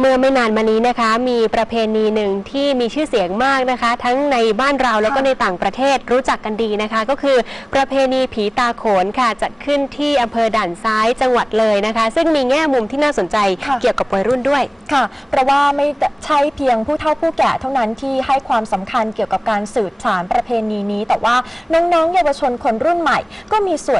เมื่อไม่นานมานี้นะคะ มีประเพณีหนึ่งที่มีชื่อเสียงมากนะคะ ทั้งในบ้านเราแล้วก็ในต่างประเทศรู้จักกันดีนะคะ ก็คือประเพณีผีตาโขนค่ะจัดขึ้นที่อำเภอด่านซ้ายจังหวัดเลยนะคะ ซึ่งมีแง่มุมที่น่าสนใจค่ะ เกี่ยวกับวัยรุ่นด้วย ค่ะ เพราะว่าไม่ใช่เพียงผู้เฒ่าผู้แก่เท่านั้นที่ให้ความสำคัญเกี่ยวกับการสืบสานประเพณีนี้ แต่ว่าน้องๆเยาวชนคนรุ่นใหม่ ก็มีส่ว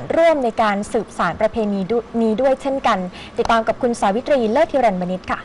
นร่วมในการสืบสานประเพณีดุนี้ด้วยเช่นกัน ติดตามกับคุณสาวิตรีเลิศธิรันมณิตค่ะ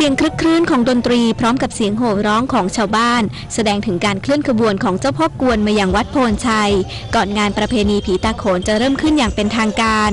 เสียงคลึกคลื่นของดนตรีพร้อมกับเสียงโห่ร้องของชาวบ้าน แสดงถึงการเคลื่อนขบวนของเจ้าพ่อกวนมายังวัดโพนชัย ก่อนงานประเพณีผีตาโขนจะเริ่มขึ้นอย่างเป็นทางการ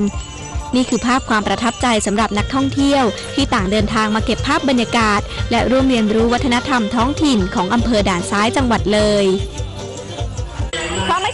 นี่คือภาพความประทับใจสำหรับนักท่องเที่ยว ที่ต่างเดินทางมาเก็บภาพบรรยากาศ และร่วมเรียนรู้วัฒนธรรมท้องถิ่นของอำเภอด่านซ้ายจังหวัดเลย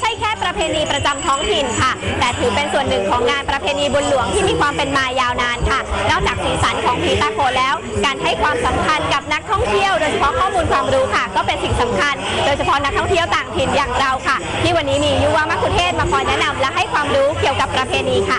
ใช่แค่ประเพณีประจำท้องถิ่นค่ะ แต่ถือเป็นส่วนหนึ่งของงานประเพณีบุญหลวงที่มีความเป็นมายาวนานค่ะ นอกจากสีสันของผีตาโขนแล้ว การให้ความสำคัญกับนักท่องเที่ยว โดยเฉพาะข้อมูลความรู้ค่ะ ก็เป็นสิ่งสำคัญ โดยเฉพาะนักท่องเที่ยวต่างถิ่นอย่างเราค่ะ ที่วันนี้มียุวามัคคุเทศมาคอยแนะนำและให้ความรู้เกี่ยวกับประเพณีค่ะ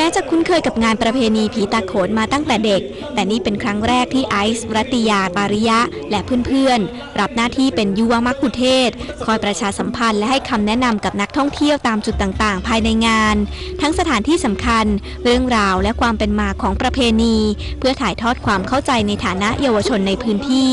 แม้จะคุ้นเคยกับงานประเพณีผีตาโขนมาตั้งแต่เด็ก แต่นี่เป็นครั้งแรกที่ไอซ์รัติยา ปาริยะ และเพื่อนๆ รับหน้าที่เป็นยุวมักคุเทศ คอยประชาสัมพันธ์และให้คำแนะนำกับนักท่องเที่ยวตามจุดต่างๆ ภายในงาน ทั้งสถานที่สำคัญ เรื่องราวและความเป็นมาของประเพณี เพื่อถ่ายทอดความเข้าใจในฐานะเยาวชนในพื้นที่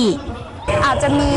อาจจะมี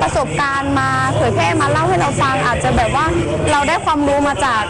ประสบการณ์มาเผยแพร่มาเล่าให้เราฟัง อาจจะแบบว่าเราได้ความรู้มาจาก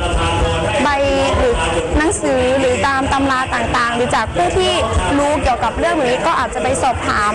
สือหรือตามตำราต่างๆ หรือจากผู้ที่รู้เกี่ยวกับเรื่องนี้ก็อาจจะไปสอบถาม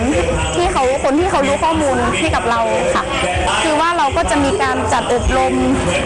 ที่เขาคนที่เขารู้ข้อมูลให้กับเราค่ะ คือว่าเราก็จะมีการจัดอบรม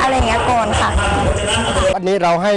อะไรอย่างเงี้ยก่อนค่ะ วันนี้เราให้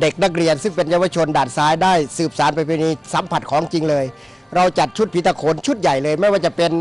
เด็กนักเรียนซึ่งเป็นเยาวชนด่านซ้ายได้สืบสารประเพณีสัมผัสของจริงเลย เราจัดชุดผีตะโขนชุดใหญ่เลย ไม่ว่าจะเป็น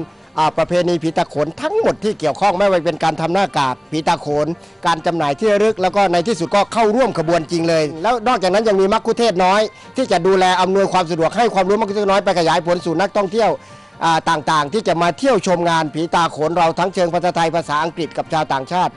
ประเพณีผีตะโขนทั้งหมดที่เกี่ยวข้องไม่ว่าเป็นการทำหน้ากากผีตะโขน การจำหน่ายที่ระลึก แล้วก็ในที่สุดก็เข้าร่วมขบวนจริงเลย แล้วนอกจากนั้นยังมีมักคุเทศน้อย ที่จะดูแลอำนวยความสะดวกให้ความรู้มักคุเทศน้อยไปขยายผลสู่นักท่องเที่ยวต่างๆ ที่จะมาเที่ยวชมงานผีตาโขนเราทั้งเชิงภาษาไทยภาษาอังกฤษกับชาวต่างชาติ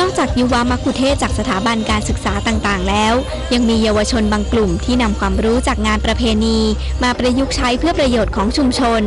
นอกจากยุวมักคุเทศจากสถาบันการศึกษาต่างๆ แล้ว ยังมีเยาวชนบางกลุ่มที่นำความรู้จากงานประเพณี มาประยุกต์ใช้เพื่อประโยชน์ของชุมชน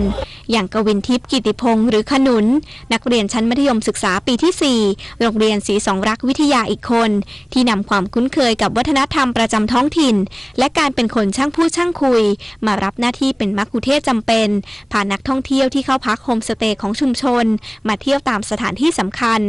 อย่างกวินทิพย์กิติพงศ์หรือขนุน นักเรียนชั้นมัธยมศึกษาปีที่ 4 โรงเรียนศรีสองรักวิทยาอีกคน ที่นำความคุ้นเคยกับวัฒนธรรมประจำท้องถิ่น และการเป็นคนช่างพูดช่างคุย มารับหน้าที่เป็นมักคุเทศจำเป็นพานักท่องเที่ยวที่เข้าพักโฮมสเตย์ของชุมชน มาเที่ยวตามสถานที่สำคัญ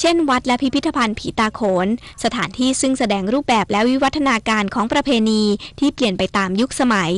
เช่น วัดและพิพิธภัณฑ์ผีตาโขน สถานที่ซึ่งแสดงรูปแบบและวิวัฒนาการของประเพณีที่เปลี่ยนไปตามยุคสมัย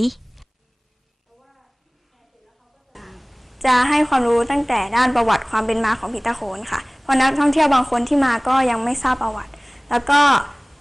จะให้ความรู้ตั้งแต่ด้านประวัติความเป็นมาของผีตาโขนค่ะ เพราะนักท่องเที่ยวบางคนที่มาก็ยังไม่ทราบประวัติ แล้วก็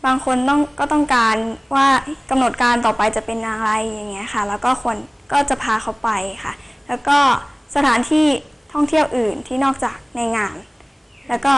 บางคนต้องก็ต้องการว่ากำหนดการต่อไปจะเป็นอะไรอย่างเงี้ยค่ะ แล้วก็คนก็จะพาเขาไปค่ะ แล้วก็สถานที่ท่องเที่ยวอื่นที่นอกจากในงาน แล้วก็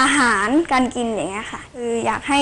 อาหารการกินอย่างเงี้ยค่ะคืออยากให้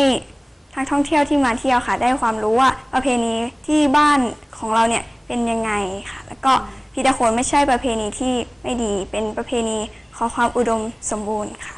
นักท่องเที่ยวที่มาเที่ยวค่ะ ได้ความรู้ว่าประเพณีที่บ้านของเราเนี่ยเป็นยังไงค่ะ แล้วก็ พีตาโขนไม่ใช่ประเพณีที่ไม่ดี เป็นประเพณีขอความอุดมสมบูรณ์ค่ะ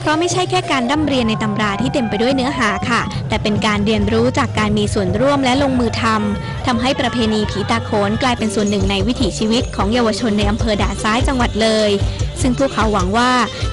เพราะไม่ใช่แค่การร่ำเรียนในตำราที่เต็มไปด้วยเนื้อหาค่ะ แต่เป็นการเรียนรู้จากการมีส่วนร่วมและลงมือทำ ทำให้ประเพณีผีตาโขนกลายเป็นส่วนหนึ่งในวิถีชีวิตของเยาวชนในอำเภอด่านซ้ายจังหวัดเลย ซึ่งพวกเขาหวังว่า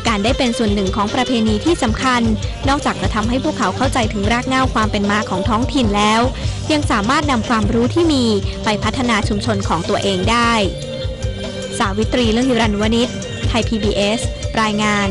การได้เป็นส่วนหนึ่งของประเพณีที่สำคัญ นอกจากจะทำให้พวกเขาเข้าใจถึงรากเหง้าความเป็นมาของท้องถิ่นแล้ว ยังสามารถนำความรู้ที่มีไปพัฒนาชุมชนของตัวเองได้ สาวิตรีเลือหิรันวณิชไทย PBS รายงาน